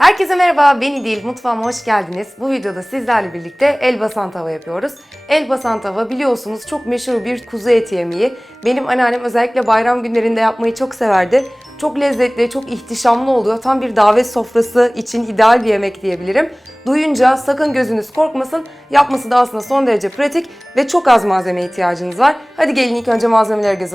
Herkese merhaba, ben İdil. Mutfağıma hoş geldiniz. Bu videoda sizlerle birlikte elbasan tava yapıyoruz. Elbasan tava biliyorsunuz çok meşhur bir kuzu eti yemeği. Benim anneannem özellikle bayram günlerinde yapmayı çok severdi. Çok lezzetli, çok ihtişamlı oluyor. Tam bir davet sofrası için ideal bir yemek diyebilirim. Duyunca sakın gözünüz korkmasın. Yapması da aslında son derece pratik ve çok az malzeme ihtiyacınız var. Hadi gelin ilk önce malzemelere göz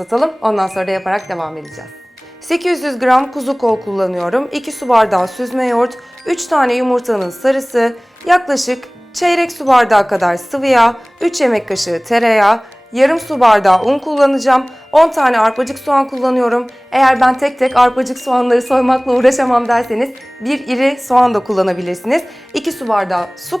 atalım. Ondan sonra da yaparak devam edeceğiz. 800 gram kuzu kol kullanıyorum. 2 su bardağı süzme yoğurt, 3 tane yumurtanın sarısı, yaklaşık çeyrek su bardağı kadar sıvı yağ, 3 yemek kaşığı tereyağı, yarım su bardağı un kullanacağım. 10 tane arpacık soğan kullanıyorum. Eğer ben tek tek arpacık soğanları soymakla uğraşamam derseniz bir iri soğan da kullanabilirsiniz. 2 su bardağı su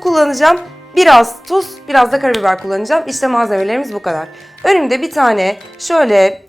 kullanacağım. Biraz tuz, biraz da karabiber kullanacağım. İşte malzemelerimiz bu kadar. Önümde bir tane şöyle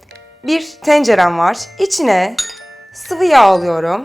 bir tencerem var. İçine sıvı yağ alıyorum.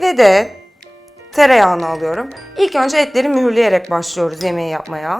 Ve de tereyağını alıyorum. İlk önce etleri mühürleyerek başlıyoruz yemeği yapmaya.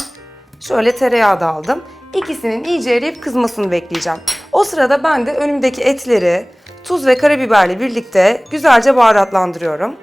Şöyle tereyağı da aldım. İkisinin iyice eriyip kızmasını bekleyeceğim. O sırada ben de önümdeki etleri tuz ve karabiberle birlikte güzelce baharatlandırıyorum.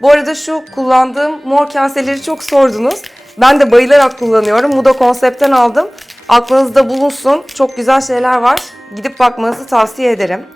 Bu arada şu kullandığım mor kaseleri çok sordunuz. Ben de bayılarak kullanıyorum. Muda konseptten aldım. Aklınızda bulunsun. Çok güzel şeyler var. Gidip bakmanızı tavsiye ederim.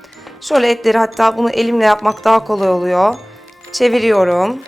Şöyle etleri hatta bunu elimle yapmak daha kolay oluyor. Çeviriyorum.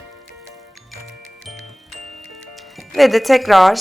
Ve de tekrar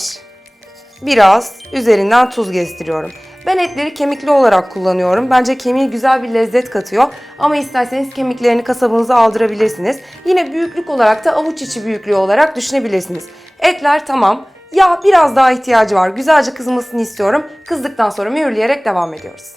biraz üzerinden tuz gezdiriyorum. Ben etleri kemikli olarak kullanıyorum. Bence kemiği güzel bir lezzet katıyor. Ama isterseniz kemiklerini kasabınıza aldırabilirsiniz. Yine büyüklük olarak da avuç içi büyüklüğü olarak düşünebilirsiniz. Etler tamam. Yağ biraz daha ihtiyacı var. Güzelce kızmasını istiyorum. Kızdıktan sonra mühürleyerek devam ediyoruz.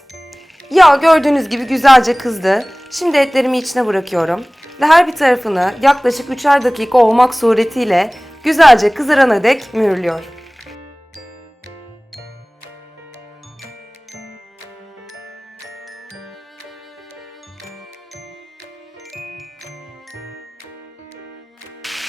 Yağ gördüğünüz gibi güzelce kızdı. Şimdi etlerimi içine bırakıyorum. Ve her bir tarafını yaklaşık 3'er dakika olmak suretiyle güzelce kızarana dek mühürlüyorum.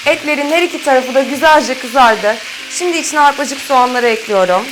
Etlerin her iki tarafı da güzelce kızardı. Şimdi içine arpacık soğanları ekliyorum.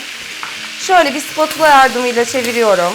Şöyle bir spatula yardımıyla çeviriyorum.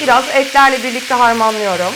Biraz etlerle birlikte harmanlıyorum.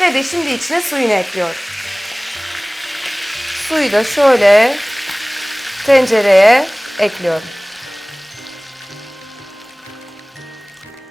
Ve de şimdi içine suyunu ekliyorum. Suyu da şöyle tencereye ekliyorum.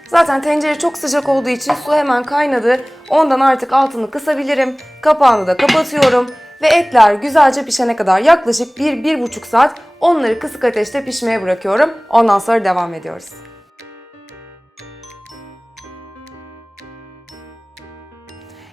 Zaten tencere çok sıcak olduğu için su hemen kaynadı. Ondan artık altını kısabilirim. Kapağını da kapatıyorum. Ve etler güzelce pişene kadar yaklaşık 1-1,5 saat onları kısık ateşte pişmeye bırakıyorum. Ondan sonra devam ediyoruz.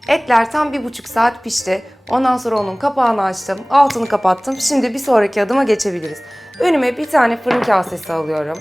Etler tam bir buçuk saat pişti. Ondan sonra onun kapağını açtım, altını kapattım. Şimdi bir sonraki adıma geçebiliriz. Önüme bir tane fırın kasesi alıyorum.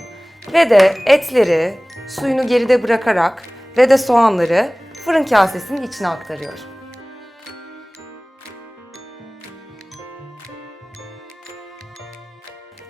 Ve de etleri suyunu geride bırakarak ve de soğanları fırın kasesinin içine aktarıyorum.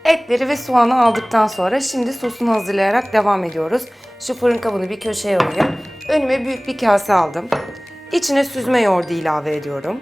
Etleri ve soğanı aldıktan sonra şimdi sosunu hazırlayarak devam ediyoruz. Şu fırın kabını bir köşeye alayım. Önüme büyük bir kase aldım. İçine süzme yoğurdu ilave ediyorum.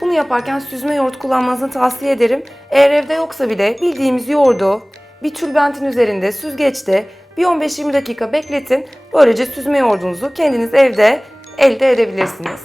Bunu yaparken süzme yoğurt kullanmanızı tavsiye ederim. Eğer evde yoksa bile bildiğimiz yoğurdu bir tülbentin üzerinde süzgeçte bir 15-20 dakika bekletin. Böylece süzme yoğurdunuzu kendiniz evde elde edebilirsiniz.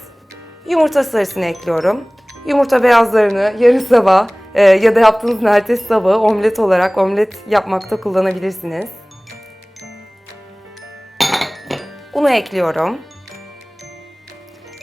Yumurta sarısını ekliyorum. Yumurta beyazlarını yarı sabah e, ya da yaptığınız ertesi sabahı omlet olarak omlet yapmakta kullanabilirsiniz. Unu ekliyorum.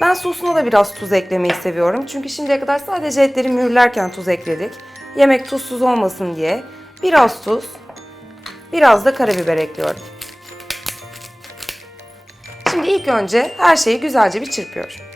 Ben sosuna da biraz tuz eklemeyi seviyorum. Çünkü şimdiye kadar sadece etleri mühürlerken tuz ekledik. Yemek tuzsuz olmasın diye. Biraz tuz, biraz da karabiber ekliyorum. Şimdi ilk önce her şeyi güzelce bir çırpıyorum.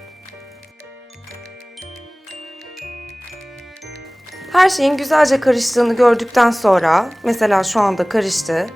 Her şeyin güzelce karıştığını gördükten sonra, mesela şu anda karıştı.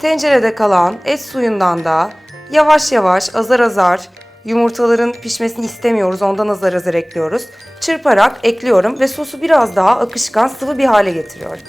Tencerede kalan et suyundan da yavaş yavaş azar azar yumurtaların pişmesini istemiyoruz. Ondan azar azar ekliyoruz. Çırparak ekliyorum ve sosu biraz daha akışkan sıvı bir hale getiriyorum.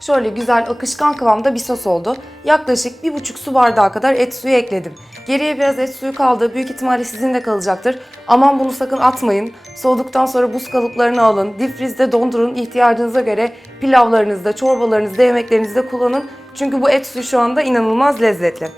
Şöyle güzel akışkan kıvamda bir sos oldu. Yaklaşık 1,5 su bardağı kadar et suyu ekledim. Geriye biraz et suyu kaldı. Büyük ihtimalle sizin de kalacaktır. Aman bunu sakın atmayın. Soğuduktan sonra buz kalıplarını alın. Difrizde dondurun. ihtiyacınıza göre pilavlarınızda, çorbalarınızda, yemeklerinizde kullanın. Çünkü bu et suyu şu anda inanılmaz lezzetli.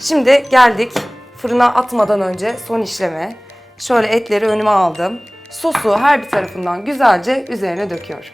Şimdi geldik fırına atmadan önce son işleme. Şöyle etleri önüme aldım. Sosu her bir tarafından güzelce üzerine döküyorum.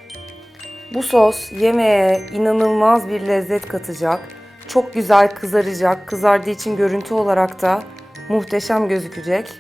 Bu sos yemeğe inanılmaz bir lezzet katacak. Çok güzel kızaracak. Kızardığı için görüntü olarak da muhteşem gözükecek.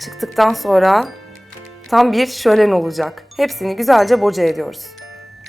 Çıktıktan sonra tam bir şölen olacak. Hepsini güzelce boca ediyoruz.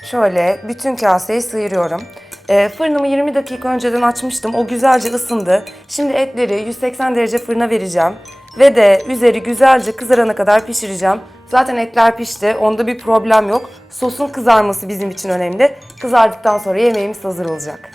Şöyle bütün kaseyi sıyırıyorum. Ee, fırınımı 20 dakika önceden açmıştım. O güzelce ısındı. Şimdi etleri 180 derece fırına vereceğim. Ve de üzeri güzelce kızarana kadar pişireceğim. Zaten etler pişti. Onda bir problem yok. Sosun kızarması bizim için önemli. Kızardıktan sonra yemeğimiz hazır olacak.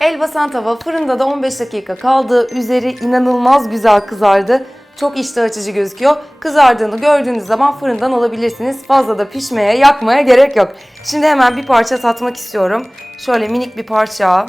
Elbasan tava fırında da 15 dakika kaldı. Üzeri inanılmaz güzel kızardı. Çok iştah açıcı gözüküyor. Kızardığını gördüğünüz zaman fırından alabilirsiniz. Fazla da pişmeye, yakmaya gerek yok. Şimdi hemen bir parça tatmak istiyorum. Şöyle minik bir parça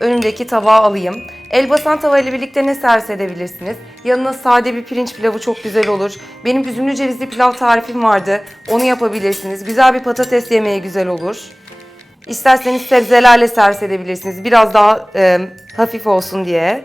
önümdeki tabağa alayım. Elbasan tava ile birlikte ne servis edebilirsiniz? Yanına sade bir pirinç pilavı çok güzel olur. Benim üzümlü cevizli pilav tarifim vardı. Onu yapabilirsiniz. Güzel bir patates yemeği güzel olur. İsterseniz sebzelerle servis edebilirsiniz. Biraz daha e, hafif olsun diye.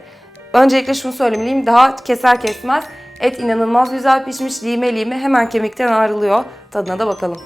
Öncelikle şunu söylemeliyim. Daha keser kesmez et inanılmaz güzel pişmiş. Lime lime hemen kemikten ayrılıyor. Tadına da bakalım.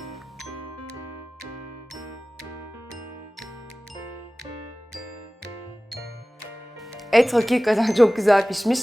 Et hakikaten çok güzel pişmiş.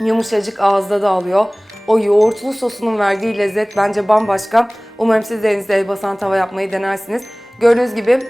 Yumuşacık ağızda dağılıyor. O yoğurtlu sosunun verdiği lezzet bence bambaşka. Umarım siz de elinizde tava yapmayı denersiniz. Gördüğünüz gibi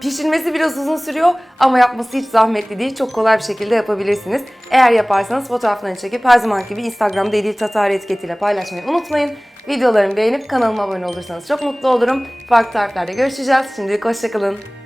Pişirmesi biraz uzun sürüyor ama yapması hiç zahmetli değil. Çok kolay bir şekilde yapabilirsiniz. Eğer yaparsanız fotoğraflarını çekip her zaman gibi Instagram'da Edil Tatar etiketiyle paylaşmayı unutmayın. Videolarımı beğenip kanalıma abone olursanız çok mutlu olurum. Farklı tariflerde görüşeceğiz. Şimdilik hoşçakalın.